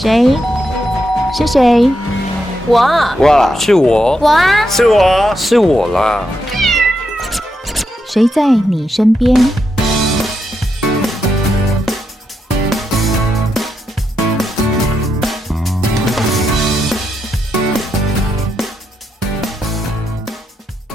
谁？是谁？我。哇，是我。我啊，是我，是我啦。谁在你身边？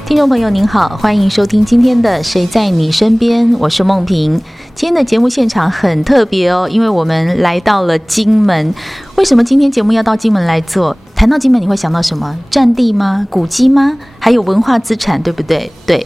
听众朋友您好，欢迎收听今天的《谁在你身边》，我是梦萍。今天的节目现场很特别哦，因为我们来到了金门。为什么今天节目要到金门来做？谈到金门，你会想到什么？战地吗？古迹吗？还有文化资产，对不对？对。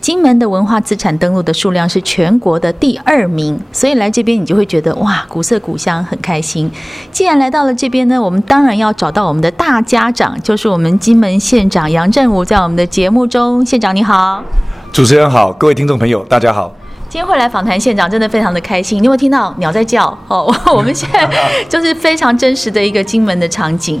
金门的文化资产登录的数量是全国的第二名，所以来这边你就会觉得哇，古色古香，很开心。既然来到了这边呢，我们当然要找到我们的大家长，就是我们金门县长杨振武，在我们的节目中，县长你好，主持人好，各位听众朋友大家好。今天会来访谈县长，真的非常的开心。你有没有听到鸟在叫？哦，我们现在就是非常真实的一个金门的场景。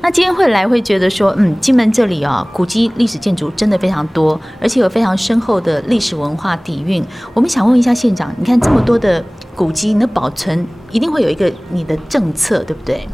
那今天会来会觉得说，嗯，金门这里啊，古迹、历史建筑真的非常多，而且有非常深厚的历史文化底蕴。我们想问一下县长，你看这么多的古迹，你的保存一定会有一个你的政策，对不对？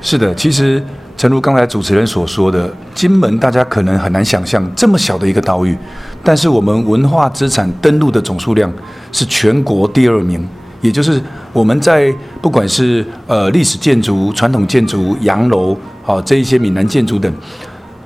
是的，其实诚如刚才主持人所说的，金门大家可能很难想象这么小的一个岛屿。但是我们文化资产登录的总数量是全国第二名，也就是我们在不管是呃历史建筑、传统建筑、洋楼啊这一些闽南建筑等，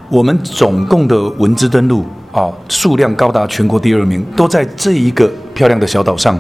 我们总共的文字登录啊数量高达全国第二名，都在这一个漂亮的小岛上。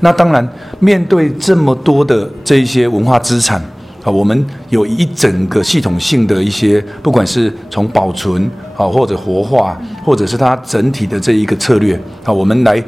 那当然，面对这么多的这一些文化资产。啊，我们有一整个系统性的一些，不管是从保存啊，或者活化，或者是它整体的这一个策略啊，我们来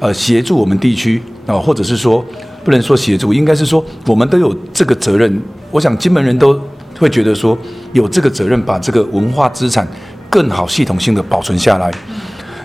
呃协助我们地区啊，或者是说不能说协助，应该是说我们都有这个责任。我想金门人都会觉得说有这个责任，把这个文化资产更好系统性的保存下来。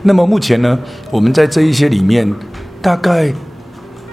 那么目前呢，我们在这一些里面，大概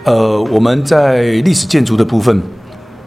呃我们在历史建筑的部分。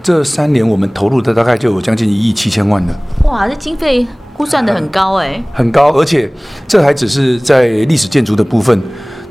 这三年我们投入的大概就有将近一亿七千万了。哇，这经费估算的很高哎，很高，而且这还只是在历史建筑的部分。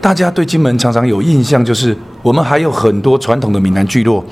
大家对金门常常有印象，就是我们还有很多传统的闽南聚落。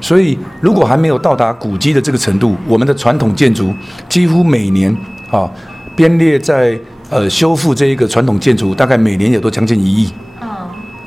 所以如果还没有到达古迹的这个程度，我们的传统建筑几乎每年啊编列在呃修复这一个传统建筑，大概每年也都将近一亿。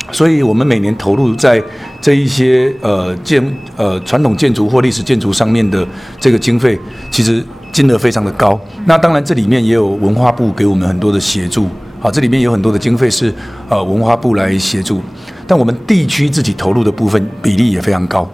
所以，我们每年投入在这一些呃建呃传统建筑或历史建筑上面的这个经费，其实金额非常的高。那当然，这里面也有文化部给我们很多的协助。好，这里面有很多的经费是呃文化部来协助，但我们地区自己投入的部分比例也非常高。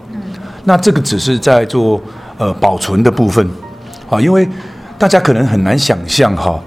那这个只是在做呃保存的部分。好，因为大家可能很难想象哈，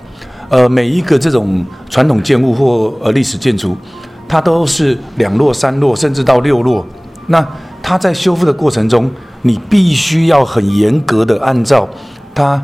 呃每一个这种传统建物或呃历史建筑。它都是两落、三落，甚至到六落。那它在修复的过程中，你必须要很严格的按照它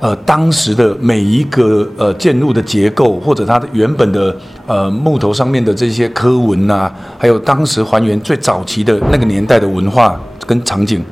呃当时的每一个呃建筑的结构，或者它的原本的呃木头上面的这些刻纹呐、啊，还有当时还原最早期的那个年代的文化跟场景。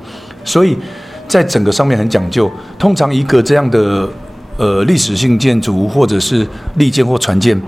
所以在整个上面很讲究。通常一个这样的呃历史性建筑，或者是历建或传建。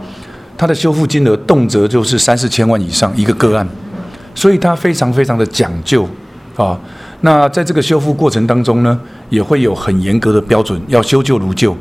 它的修复金额动辄就是三四千万以上一个个案，所以它非常非常的讲究啊。那在这个修复过程当中呢，也会有很严格的标准，要修旧如旧，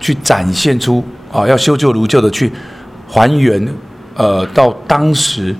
去展现出啊，要修旧如旧的去还原呃到当时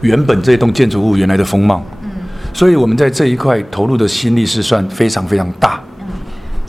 原本这栋建筑物原来的风貌。嗯，所以我们在这一块投入的心力是算非常非常大。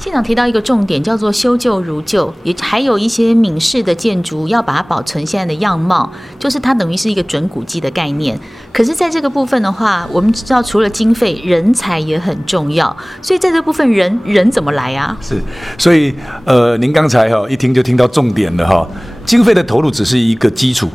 县长提到一个重点，叫做修旧如旧，也还有一些闽式的建筑要把它保存现在的样貌，就是它等于是一个准古迹的概念。可是，在这个部分的话，我们知道除了经费，人才也很重要。所以，在这部分人，人人怎么来啊？是，所以呃，您刚才哈一听就听到重点了哈，经费的投入只是一个基础，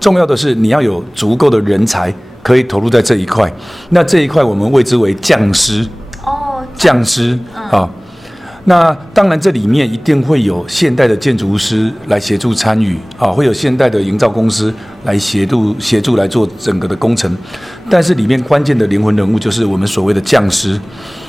重要的是你要有足够的人才可以投入在这一块。那这一块我们谓之为匠师哦，匠师啊。嗯那当然，这里面一定会有现代的建筑师来协助参与啊，会有现代的营造公司来协助协助来做整个的工程。但是里面关键的灵魂人物就是我们所谓的匠师。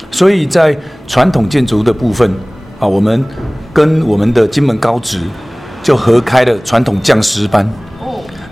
所以在传统建筑的部分啊，我们跟我们的金门高职就合开了传统匠师班。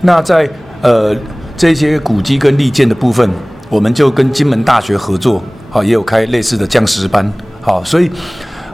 那在呃这些古迹跟历建的部分，我们就跟金门大学合作，啊，也有开类似的匠师班。好，所以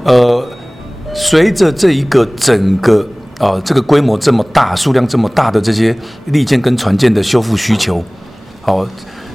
呃，随着这一个整个呃这个规模这么大、数量这么大的这些利剑跟船舰的修复需求，好，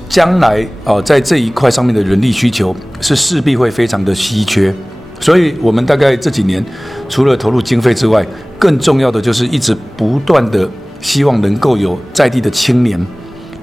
将来啊、呃、在这一块上面的人力需求是势必会非常的稀缺。所以，我们大概这几年，除了投入经费之外，更重要的就是一直不断的希望能够有在地的青年，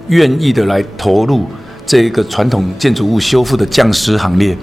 愿意的来投入这个传统建筑物修复的匠师行列，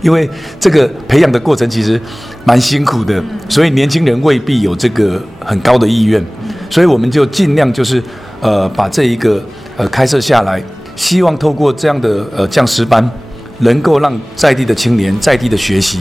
因为这个培养的过程其实蛮辛苦的，所以年轻人未必有这个很高的意愿，所以我们就尽量就是呃把这一个呃开设下来，希望透过这样的呃匠师班，能够让在地的青年在地的学习。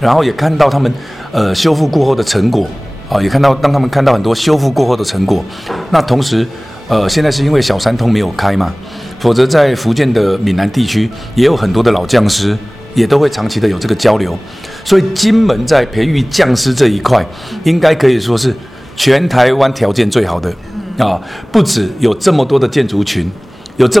然后也看到他们，呃，修复过后的成果，啊，也看到当他们看到很多修复过后的成果。那同时，呃，现在是因为小三通没有开嘛，否则在福建的闽南地区也有很多的老匠师，也都会长期的有这个交流。所以金门在培育匠师这一块，应该可以说是全台湾条件最好的啊，不止有这么多的建筑群，有这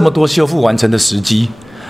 么多修复完成的时机，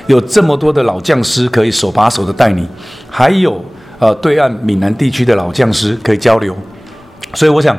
有这么多的老匠师可以手把手的带你，还有。呃，对岸闽南地区的老匠师可以交流，所以我想，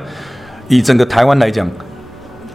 以整个台湾来讲，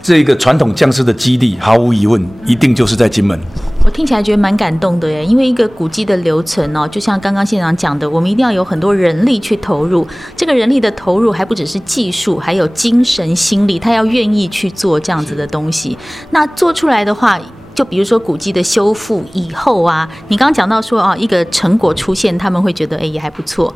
这个传统匠师的基地，毫无疑问，一定就是在金门。我听起来觉得蛮感动的耶，因为一个古迹的留存哦，就像刚刚县长讲的，我们一定要有很多人力去投入，这个人力的投入还不只是技术，还有精神心理，他要愿意去做这样子的东西，那做出来的话。就比如说古迹的修复以后啊，你刚刚讲到说啊，一个成果出现，他们会觉得哎也还不错。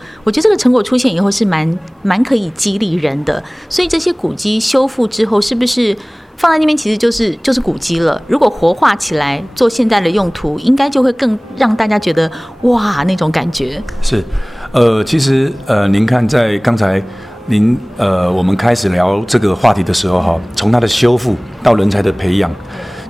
我觉得这个成果出现以后是蛮蛮可以激励人的。所以这些古迹修复之后，是不是放在那边其实就是就是古迹了？如果活化起来做现在的用途，应该就会更让大家觉得哇那种感觉。是，呃，其实呃，您看在刚才您呃我们开始聊这个话题的时候哈，从它的修复到人才的培养。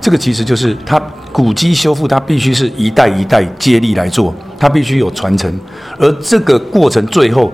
这个其实就是它古迹修复，它必须是一代一代接力来做，它必须有传承。而这个过程最后，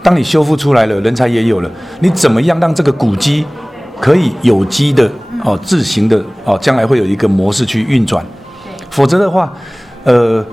当你修复出来了，人才也有了，你怎么样让这个古迹可以有机的哦自行的哦，将来会有一个模式去运转。否则的话，呃，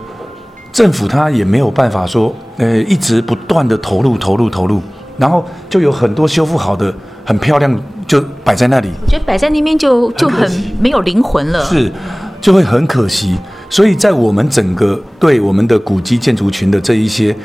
政府它也没有办法说，呃，一直不断的投入投入投入，然后就有很多修复好的很漂亮。就摆在那里，我觉得摆在那边就就很没有灵魂了，是，就会很可惜。所以在我们整个对我们的古迹建筑群的这一些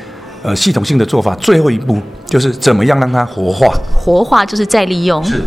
呃系统性的做法，最后一步就是怎么样让它活化。活化就是再利用，是，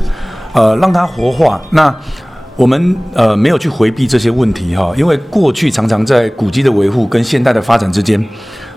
呃，让它活化。那我们呃没有去回避这些问题哈，因为过去常常在古迹的维护跟现代的发展之间，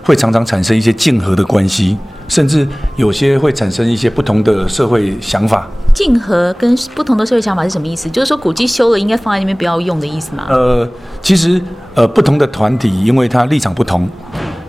会常常产生一些竞合的关系，甚至有些会产生一些不同的社会想法。竞合跟不同的社会想法是什么意思？就是说古迹修了应该放在那边不要用的意思吗？呃，其实呃不同的团体，因为它立场不同，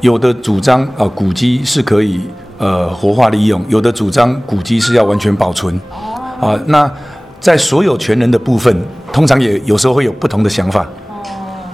有的主张呃古迹是可以呃活化利用，有的主张古迹是要完全保存。哦。啊、呃，那在所有权人的部分，通常也有时候会有不同的想法。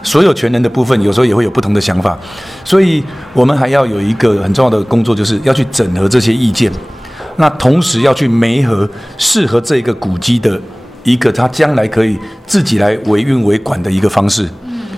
所有权人的部分有时候也会有不同的想法，所以我们还要有一个很重要的工作，就是要去整合这些意见。那同时要去媒合适合这个古迹的一个，它将来可以自己来维运维管的一个方式。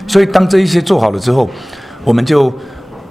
所以当这一些做好了之后，我们就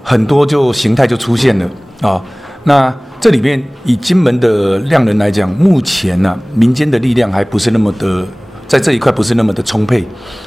很多就形态就出现了啊。那这里面以金门的量人来讲，目前呢、民间的力量还不是那么的，在这一块不是那么的充沛，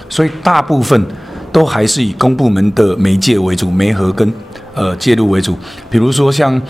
所以大部分都还是以公部门的媒介为主，媒合跟呃介入为主。比如说像。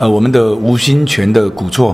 呃，我们的吴新泉的古厝，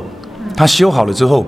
它修好了之后，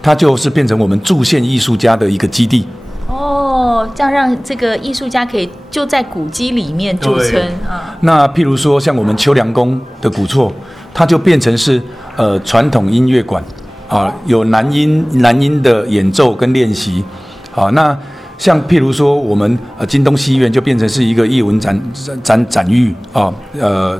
它就是变成我们驻县艺术家的一个基地。哦，这样让这个艺术家可以就在古迹里面驻村啊。那譬如说，像我们秋良宫的古厝，它就变成是呃传统音乐馆啊，有男音男音的演奏跟练习。好，那像譬如说，我们呃金东戏院就变成是一个艺文展展展域啊，呃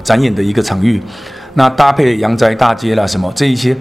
展演的一个场域。那搭配阳宅大街啦，什么这一些，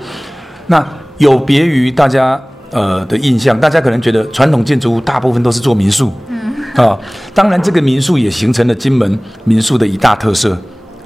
那有别于大家呃的印象，大家可能觉得传统建筑物大部分都是做民宿，嗯，啊，当然这个民宿也形成了金门民宿的一大特色，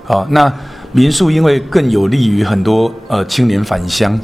啊，那民宿因为更有利于很多呃青年返乡，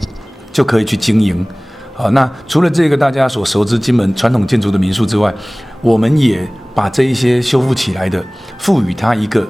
就可以去经营，啊，那除了这个大家所熟知金门传统建筑的民宿之外，我们也把这一些修复起来的，赋予它一个。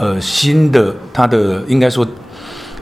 呃新的它的应该说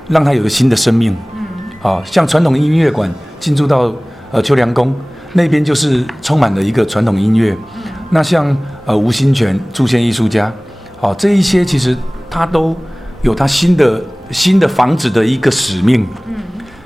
让它有个新的生命。嗯，好像传统音乐馆进驻到呃秋凉宫那边就是充满了一个传统音乐。嗯，那像呃吴新泉驻县艺术家，好这一些其实他都有他新的新的房子的一个使命。嗯，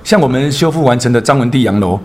像我们修复完成的张文第洋楼，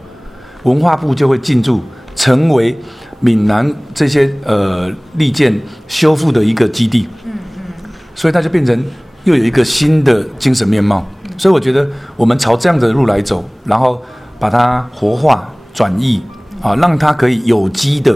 文化部就会进驻，成为。闽南这些呃利剑修复的一个基地，嗯嗯，所以它就变成又有一个新的精神面貌。所以我觉得我们朝这样的路来走，然后把它活化转译啊，让它可以有机的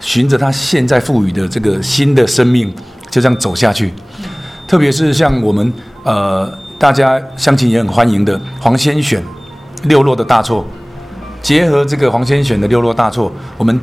循着它现在赋予的这个新的生命，就这样走下去。特别是像我们呃大家乡亲也很欢迎的黄先选六落的大错，结合这个黄先选的六落大错，我们。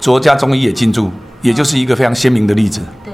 卓家中医也进驻，也就是一个非常鲜明的例子。对，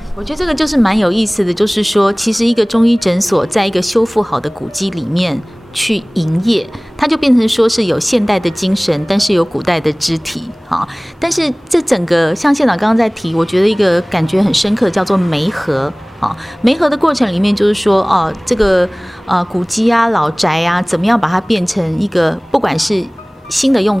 我觉得这个就是蛮有意思的，就是说，其实一个中医诊所在一个修复好的古迹里面去营业，它就变成说是有现代的精神，但是有古代的肢体。哈，但是这整个像县长刚刚在提，我觉得一个感觉很深刻，叫做媒合。啊，媒合的过程里面，就是说，哦，这个呃古迹啊、老宅啊，怎么样把它变成一个，不管是。新的用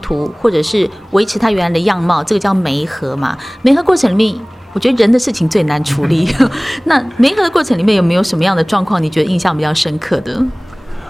途，或者是维持它原来的样貌，这个叫媒合嘛。媒合过程里面，我觉得人的事情最难处理。那媒合的过程里面有没有什么样的状况，你觉得印象比较深刻的？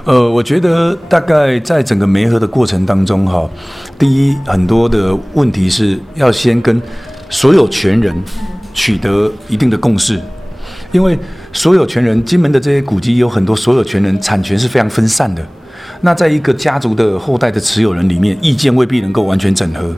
呃，我觉得大概在整个媒合的过程当中，哈，第一很多的问题是要先跟所有权人取得一定的共识，因为所有权人，金门的这些古迹有很多所有权人，产权是非常分散的。那在一个家族的后代的持有人里面，意见未必能够完全整合。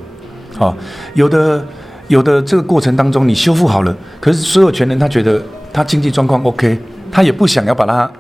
好，有的有的这个过程当中，你修复好了，可是所有权人他觉得他经济状况 OK，他也不想要把它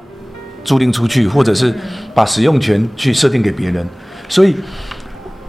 租赁出去，或者是把使用权去设定给别人。所以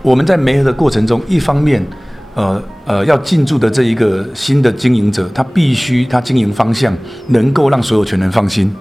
我们在媒合的过程中，一方面，呃呃，要进驻的这一个新的经营者，他必须他经营方向能够让所有权人放心。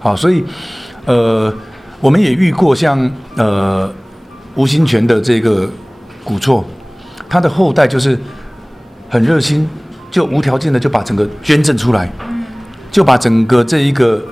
好，所以呃。我们也遇过像呃吴新泉的这个古厝，他的后代就是很热心，就无条件的就把整个捐赠出来，就把整个这一个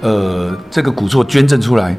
呃这个古厝捐赠出来，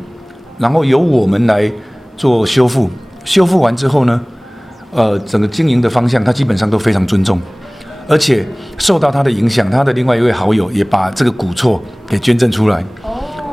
然后由我们来做修复。修复完之后呢，呃整个经营的方向他基本上都非常尊重，而且受到他的影响，他的另外一位好友也把这个古厝给捐赠出来。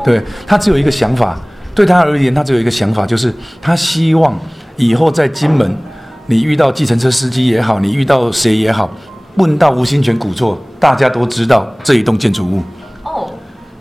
对，他只有一个想法。对他而言，他只有一个想法，就是他希望以后在金门，你遇到计程车司机也好，你遇到谁也好，问到吴兴泉古厝，大家都知道这一栋建筑物。哦，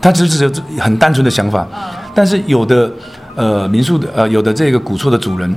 他只是有很单纯的想法。但是有的呃民宿的呃有的这个古厝的主人，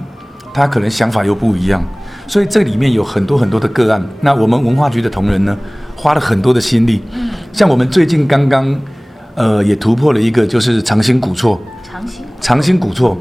他可能想法又不一样，所以这里面有很多很多的个案。那我们文化局的同仁呢，花了很多的心力。嗯，像我们最近刚刚呃也突破了一个，就是长兴古厝。长兴古厝，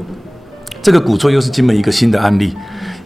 这个古厝又是金门一个新的案例，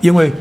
因为，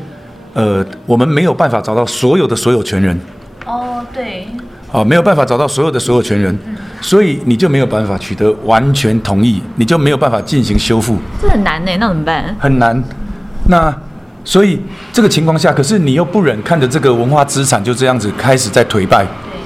呃，我们没有办法找到所有的所有权人。哦，对。哦，没有办法找到所有的所有权人，所以你就没有办法取得完全同意，你就没有办法进行修复。这很难呢，那怎么办？很难。那所以这个情况下，可是你又不忍看着这个文化资产就这样子开始在颓败。对。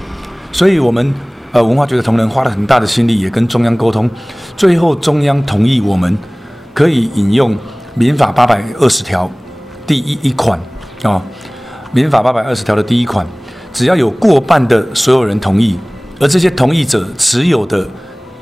所以我们。呃，文化局的同仁花了很大的心力，也跟中央沟通，最后中央同意我们可以引用民法八百二十条第一一款啊，民法八百二十条的第一款，只要有过半的所有人同意，而这些同意者持有的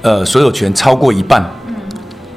呃所有权超过一半，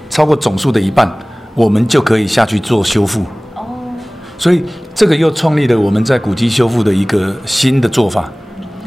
超过总数的一半，我们就可以下去做修复。哦，所以这个又创立了我们在古迹修复的一个新的做法。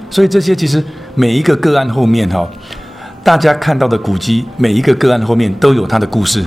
所以这些其实。每一个个案后面哈，大家看到的古迹，每一个个案后面都有它的故事。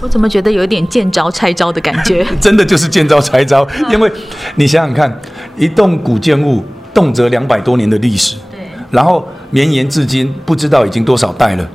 我怎么觉得有点见招拆招的感觉？真的就是见招拆招，因为你想想看，一栋古建物动辄两百多年的历史，对，然后绵延至今，不知道已经多少代了。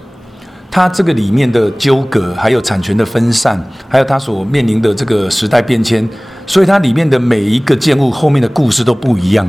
它这个里面的纠葛，还有产权的分散，还有它所面临的这个时代变迁，所以它里面的每一个建物后面的故事都不一样。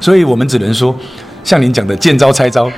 所以我们只能说。像您讲的见招拆招，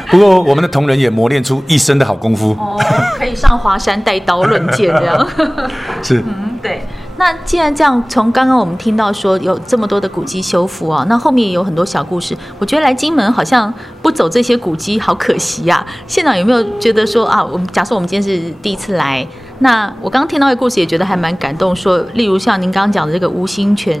不过我们的同仁也磨练出一身的好功夫。哦，可以上华山带刀论剑这样。是。嗯，对。那既然这样，从刚刚我们听到说有这么多的古迹修复啊，那后面也有很多小故事。我觉得来金门好像不走这些古迹，好可惜呀、啊。县长有没有觉得说啊，我们假设我们今天是第一次来，那我刚刚听到的故事也觉得还蛮感动。说例如像您刚刚讲的这个吴兴泉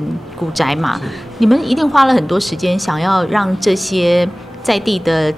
古宅嘛，你们一定花了很多时间，想要让这些在地的。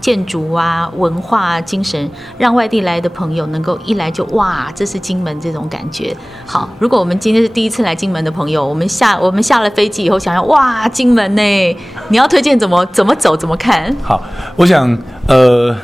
建筑啊，文化啊，精神，让外地来的朋友能够一来就哇，这是金门这种感觉。好，如果我们今天是第一次来金门的朋友，我们下我们下了飞机以后，想要哇，金门呢？你要推荐怎么怎么走，怎么看？好，我想呃，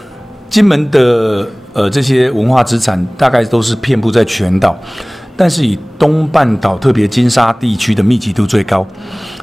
金门的呃这些文化资产大概都是遍布在全岛，但是以东半岛特别金沙地区的密集度最高。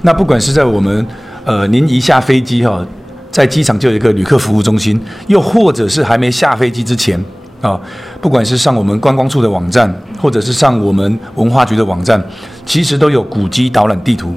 那不管是在我们呃，您一下飞机哈。在机场就有一个旅客服务中心，又或者是还没下飞机之前啊，不管是上我们观光处的网站，或者是上我们文化局的网站，其实都有古迹导览地图。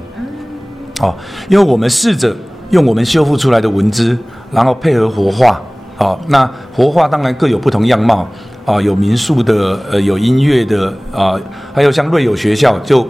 啊，因为我们试着用我们修复出来的文字，然后配合活化。好，那活化当然各有不同样貌。啊，有民宿的，呃，有音乐的，啊，还有像瑞友学校就。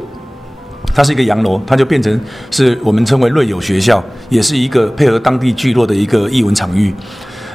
它是一个洋楼，它就变成是我们称为瑞友学校，也是一个配合当地聚落的一个艺文场域。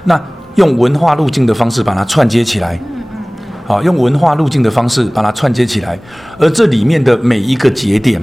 那用文化路径的方式把它串接起来，好，用文化路径的方式把它串接起来，而这里面的每一个节点，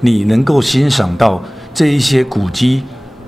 你能够欣赏到这一些古迹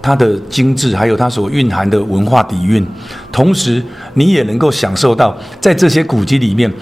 它的精致，还有它所蕴含的文化底蕴，同时你也能够享受到在这些古迹里面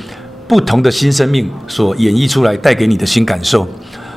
不同的新生命所演绎出来带给你的新感受。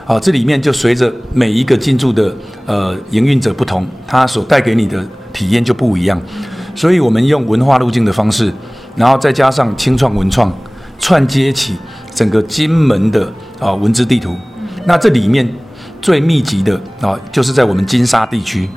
好，这里面就随着每一个进驻的呃营运者不同，它所带给你的体验就不一样。所以我们用文化路径的方式，然后再加上青创文创，串接起整个金门的啊文字地图。那这里面最密集的啊，就是在我们金沙地区，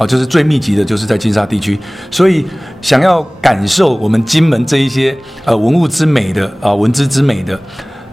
啊，就是最密集的，就是在金沙地区。所以想要感受我们金门这一些呃文物之美的啊文资之美的。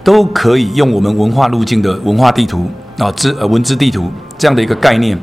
都可以用我们文化路径的文化地图啊，之呃文资地图这样的一个概念，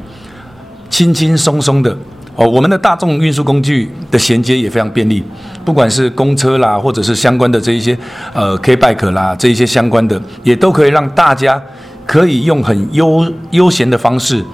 轻轻松松的哦，我们的大众运输工具的衔接也非常便利，不管是公车啦，或者是相关的这一些呃 K bike 啦，这一些相关的，也都可以让大家可以用很悠悠闲的方式，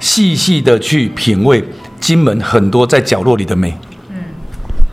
细细的去品味金门很多在角落里的美。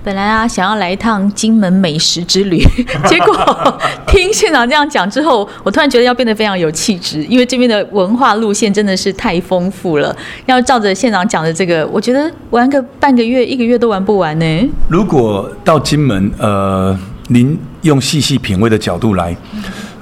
本来啊，想要来一趟金门美食之旅，结果听县长这样讲之后，我突然觉得要变得非常有气质，因为这边的文化路线真的是太丰富了。要照着县长讲的这个，我觉得玩个半个月、一个月都玩不完呢。如果到金门，呃，您用细细品味的角度来，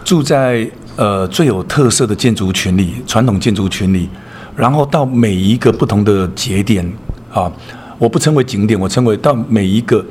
住在呃最有特色的建筑群里、传统建筑群里，然后到每一个不同的节点啊。我不称为景点，我称为到每一个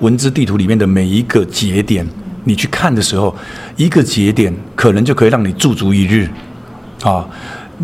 文字地图里面的每一个节点，你去看的时候，一个节点可能就可以让你驻足一日，啊，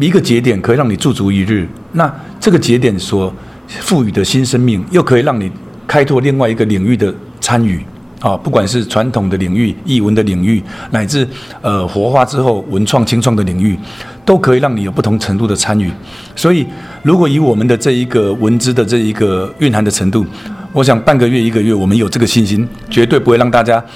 一个节点可以让你驻足一日。那这个节点所赋予的新生命，又可以让你开拓另外一个领域的参与，啊，不管是传统的领域、艺文的领域，乃至呃活化之后文创、清创的领域。都可以让你有不同程度的参与，所以如果以我们的这一个文资的这一个蕴含的程度，我想半个月一个月，我们有这个信心，绝对不会让大家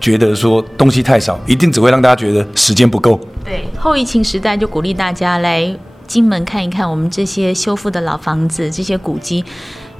觉得说东西太少，一定只会让大家觉得时间不够。对，后疫情时代就鼓励大家来金门看一看我们这些修复的老房子，这些古迹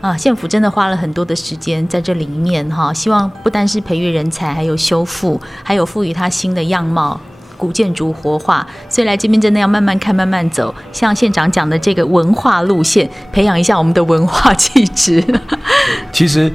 啊，县府真的花了很多的时间在这里面哈，希望不单是培育人才，还有修复，还有赋予它新的样貌。古建筑活化，所以来这边真的要慢慢看、慢慢走。像县长讲的这个文化路线，培养一下我们的文化气质。其实，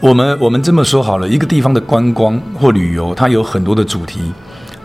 我们我们这么说好了，一个地方的观光或旅游，它有很多的主题，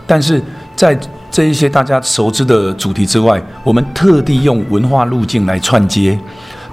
但是在这一些大家熟知的主题之外，我们特地用文化路径来串接。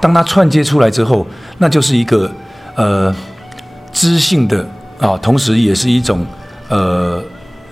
当它串接出来之后，那就是一个呃知性的啊，同时也是一种呃。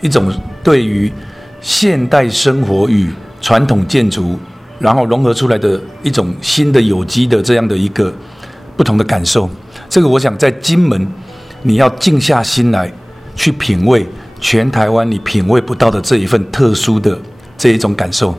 一种对于现代生活与传统建筑，然后融合出来的一种新的有机的这样的一个不同的感受，这个我想在金门，你要静下心来去品味全台湾你品味不到的这一份特殊的这一种感受。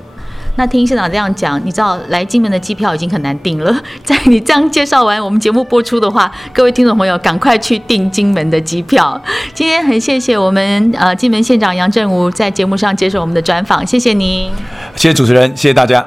那听县长这样讲，你知道来金门的机票已经很难订了。在你这样介绍完我们节目播出的话，各位听众朋友赶快去订金门的机票。今天很谢谢我们呃金门县长杨振武在节目上接受我们的专访，谢谢您。谢谢主持人，谢谢大家。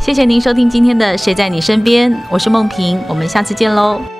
谢谢您收听今天的《谁在你身边》，我是梦萍，我们下次见喽。